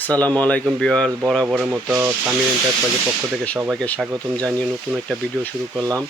আসসালামু আলাইকুম বিওয়ার বরাবরের মতো সামির এন্টারপ্রাইজের পক্ষ থেকে সবাইকে স্বাগতম জানিয়ে নতুন একটা ভিডিও শুরু করলাম।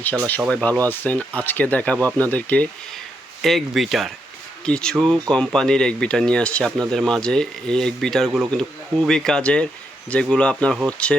ইনশাল্লাহ সবাই ভালো আছেন। আজকে দেখাবো আপনাদেরকে এক বিটার। কিছু কোম্পানির এক বিটার নিয়ে আসছে আপনাদের মাঝে। এই এক বিটারগুলো কিন্তু খুবই কাজের, যেগুলো আপনার হচ্ছে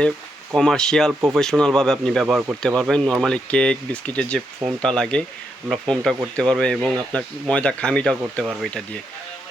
কমার্শিয়াল প্রফেশনালভাবে আপনি ব্যবহার করতে পারবেন। নর্মালি কেক বিস্কিটের যে ফোমটা লাগে, আমরা ফোমটা করতে পারব এবং আপনার ময়দা খামিটাও করতে পারব এটা দিয়ে।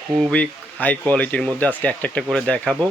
খুবই হাই কোয়ালিটির মধ্যে আজকে একটা একটা করে দেখাবো।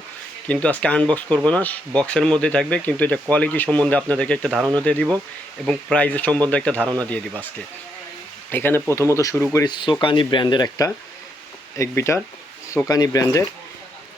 কিন্তু আজকে আনবক্স করব না বক্সের মধ্যে থাকবে, কিন্তু এটা কোয়ালিটি সম্বন্ধে আপনাদেরকে একটা ধারণা দিয়ে দিব এবং প্রাইসের সম্বন্ধে একটা ধারণা দিয়ে দিব আজকে। এখানে প্রথমত শুরু করি সোকানি ব্র্যান্ডের একটা এক বিটার সোকানি ব্র্যান্ডের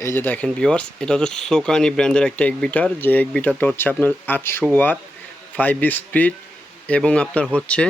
এই যে দেখেন ভিউয়ার্স এটা হচ্ছে সোকানি ব্র্যান্ডের একটা এক বিটার যে এক বিটারটা হচ্ছে আপনার আটশো ওয়াট ফাইভ স্পিড এবং আপনার হচ্ছে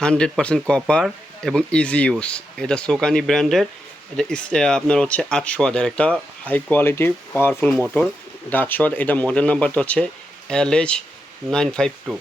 হান্ড্রেড পার্সেন্ট কপার এবং ইজি ইউজ এটা সোকানি ব্র্যান্ডের এটা আপনার হচ্ছে আটশো ওয়াটের একটা হাই কোয়ালিটি পাওয়ারফুল মোটর এটা আটশো ওয়াট এটা মডেল নাম্বারটা হচ্ছে L H nine five two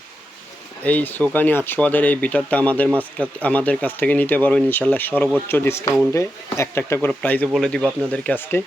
এই সোকানি আটশো ওয়াটের এই বিটারটা আমাদের মাছ আমাদের কাছ থেকে নিতে পারবেন ইনশাল্লাহ সর্বোচ্চ ডিসকাউন্টে একটা একটা করে প্রাইসও বলে দিব আপনাদেরকে আজকে।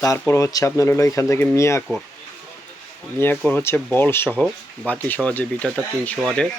তারপর হচ্ছে আপনার হলো এখান থেকে মিয়াকোর। মিয়াকোর হচ্ছে বল সহ বাটি সহ যে বিটারটা তিনশো ওয়াটের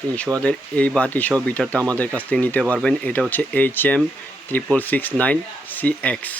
তিনশো ওয়াটের এই বাটি সহ বিটারটা আমাদের কাছ থেকে নিতে পারবেন। এটা হচ্ছে H M triple six nine C X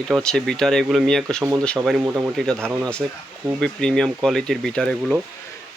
এটা হচ্ছে বিটার, এগুলো মিয়াকো সম্বন্ধে সবারই মোটামুটি এটা ধারণা আছে। খুবই প্রিমিয়াম কোয়ালিটির বিটার এগুলো।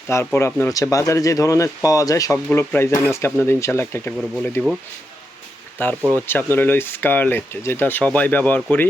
তারপর আপনার হচ্ছে বাজারে যে ধরনের পাওয়া যায়, সবগুলো প্রাইসে আমি আজকে আপনাদের ইনশাল্লাহ একটা একটা করে বলে দিব। তারপর হচ্ছে আপনার হলো স্কারলেট যেটা সবাই ব্যবহার করি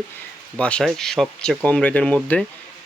বাসায় সবচেয়ে কম রেটের মধ্যে।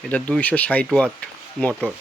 এটা দুইশো ষাট ওয়াট মোটর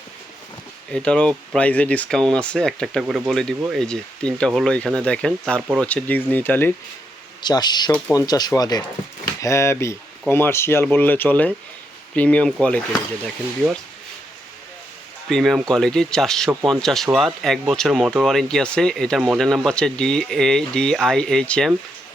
এটারও প্রাইসে ডিসকাউন্ট আছে। একটা একটা করে বলে দিব। এই যে, তিনটা হলো এখানে দেখেন। তারপর হচ্ছে ডিজনি ইটালির চারশো পঞ্চাশ ওয়াটের হ্যাভি কমার্শিয়াল বললে চলে প্রিমিয়াম কোয়ালিটি এই যে দেখেন ভিউয়ার্স প্রিমিয়াম কোয়ালিটি চারশো পঞ্চাশ ওয়াট, এক বছর মোটর ওয়ারেন্টি আছে। এটার মডেল নাম্বার হচ্ছে D A D I H M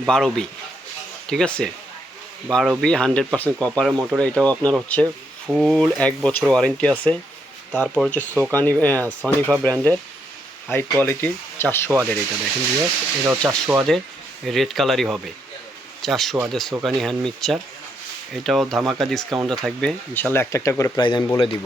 বারো বি ঠিক আছে? বারো বি হান্ড্রেড পার্সেন্ট কপারের মোটর এটাও আপনার হচ্ছে ফুল এক বছর ওয়ারেন্টি আছে। তারপর হচ্ছে সোকানি সনিফা ব্র্যান্ডের হাই কোয়ালিটির চারশো ওয়াটের এটা, দেখেন ভিউয়ার্স এটাও চারশো ওয়াটের রেড কালারই হবে। চারশো ওয়াটের সোকানি হ্যান্ড মিক্সচার এটাও ধামাকা ডিসকাউন্টটা থাকবে। ইনশাল্লাহ একটা একটা করে প্রাইস আমি বলে দিব।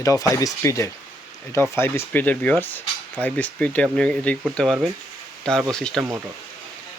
এটাও ফাইভ স্পিডের এটাও ফাইভ স্পিডের ভিউয়ার্স ফাইভ স্পিডে আপনি এটাই করতে পারবেন টার্বো সিস্টেম মোটর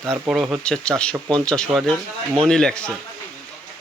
তারপরও হচ্ছে চারশো পঞ্চাশ ওয়ার্ডের মনিলেক্সের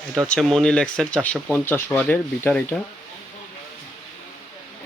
এটা হচ্ছে মনিলেক্সের চারশো পঞ্চাশ ওয়াদের বিটার এটা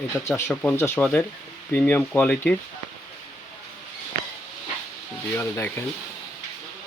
এটা চারশো পঞ্চাশ ওয়াদের প্রিমিয়াম কোয়ালিটির। বিয়ার দেখেন,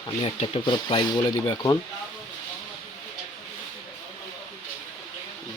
আমি একটা একটা করে প্রাইস বলে দিব এখন।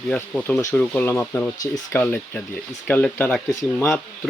বিয়াস প্রথমে শুরু করলাম আপনার হচ্ছে স্কারলেটটা দিয়ে। স্কারলেটটা রাখতেছি মাত্র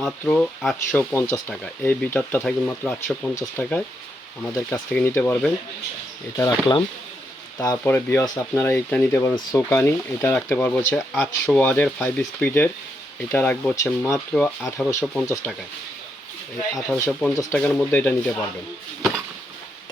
মাত্র আটশো পঞ্চাশ টাকা। এই বিটারটা থাকবে মাত্র আটশো পঞ্চাশ টাকায়। আমাদের কাছ থেকে নিতে পারবেন। এটা রাখলাম। তারপরে বিয়াস আপনারা এটা নিতে পারবেন সোকানি এটা রাখতে পারব হচ্ছে আটশো ওয়ার্ডের ফাইভ স্পিডের এটা রাখব হচ্ছে মাত্র আঠারোশো পঞ্চাশ টাকায়। এই আঠারোশো পঞ্চাশ টাকার মধ্যে এটা নিতে পারবেন।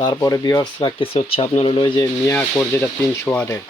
তারপরে বিয়ার্স রাখতেছে হচ্ছে আপনার হলো যে মিয়াকোর যেটা তিনশো ওয়ার্ডের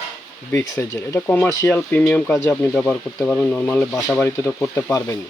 বিগ সাইজের এটা কমার্শিয়াল প্রিমিয়াম কাজে আপনি ব্যবহার করতে পারবেন নর্মাল বাসা বাড়িতে তো করতে পারবেন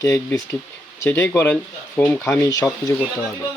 কেক বিস্কিট যেটাই করেন ফোম খামি সব কিছু করতে পারবেন।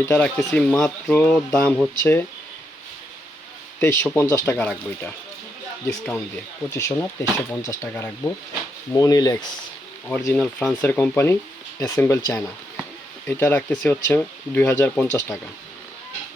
এটা রাখতেছি মাত্র দাম হচ্ছে তেইশশো পঞ্চাশ টাকা রাখব এটা ডিসকাউন্ট দিয়ে। পঁচিশশো না, তেইশশো পঞ্চাশ টাকা রাখব। মনিলেক্স অরিজিনাল ফ্রান্সের কোম্পানি অ্যাসেম্বল চায়না এটা রাখতেছি হচ্ছে দুই হাজার পঞ্চাশ টাকা।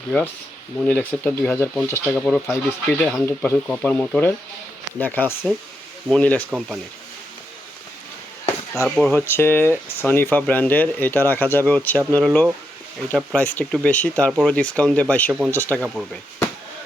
ভিউয়ার্স মনিলেক্সেরটা দুই হাজার পঞ্চাশ টাকা পড়বে ফাইভ স্পিডে হান্ড্রেড পার্সেন্ট কপার মোটরের লেখা আছে মনিলেক্স কোম্পানির তারপর হচ্ছে সনিফা ব্র্যান্ডের এটা রাখা যাবে হচ্ছে আপনার হলো, এটা প্রাইসটা একটু বেশি, তারপরও ডিসকাউন্ট দিয়ে বাইশশো পঞ্চাশ টাকা পড়বে।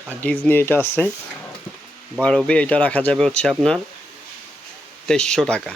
আর ডিজনি এটা আছে। বারো বি এটা রাখা যাবে হচ্ছে আপনার তেইশশো টাকা।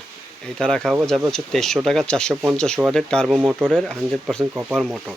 এটা রাখা যাবে হচ্ছে তেইশশো টাকা, চারশো পঞ্চাশ ওয়ার্ডের টার্বো মোটরের হান্ড্রেড পার্সেন্ট কপার মোটর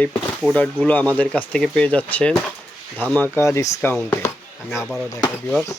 এই প্রোডাক্টগুলো আমাদের কাছ থেকে পেয়ে যাচ্ছেন ধামাকা ডিসকাউন্টে আমি আবারও দেখা ভিউয়ার্স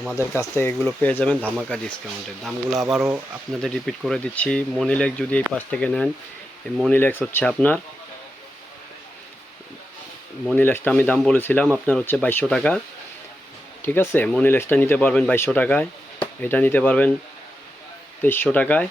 আমাদের কাছ থেকে এগুলো পেয়ে যাবেন ধামাকা ডিসকাউন্টে দামগুলো আবারও আপনাদের রিপিট করে দিচ্ছি। মনিলেক্স যদি এই পাশ থেকে নেন, এই মনিলেক্স হচ্ছে আপনার মনিলেক্সটা আমি দাম বলেছিলাম, আপনার হচ্ছে বাইশশো টাকা। ঠিক আছে? মনিলেক্সটা নিতে পারবেন বাইশশো টাকায়। এটা নিতে পারবেন তেইশশো টাকায়।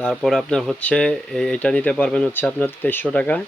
তারপর আপনার হচ্ছে এটা নিতে পারবেন হচ্ছে আপনার তেইশশো টাকায়।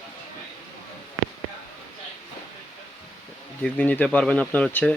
ডিজনি নিতে পারবেন আপনার হচ্ছে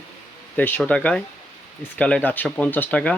তেইশশো টাকায়। স্কালেট আটশো পঞ্চাশ টাকা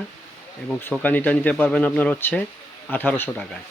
এবং সোকানিটা নিতে পারবেন আপনার হচ্ছে আঠারোশো টাকায়।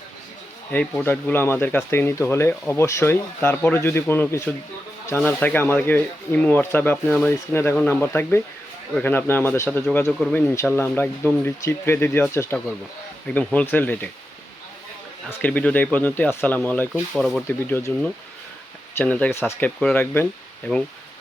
এই প্রোডাক্টগুলো আমাদের কাছ থেকে নিতে হলে অবশ্যই। তারপরে যদি কোনো কিছু জানার থাকে আমাদেরকে ইমো, হোয়াটসঅ্যাপে আপনি আমার স্ক্রিনে দেখুন, নাম্বার থাকবে। ওইখানে আপনি আমাদের সাথে যোগাযোগ করবেন। ইনশাল্লাহ আমরা একদম চিপ রেটে দেওয়ার চেষ্টা করব, একদম হোলসেল রেটে আজকের ভিডিওটা এই পর্যন্তই। আসসালামু আলাইকুম। পরবর্তী ভিডিওর জন্য চ্যানেলটাকে সাবস্ক্রাইব করে রাখবেন এবং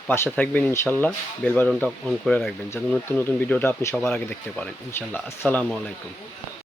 পাশে থাকবেন ইনশাল্লাহ বেল বাটনটা অন করে রাখবেন, যেন নতুন নতুন ভিডিওটা আপনি সবার আগে দেখতে পারেন। ইনশাল্লাহ আসসালামু আলাইকুম।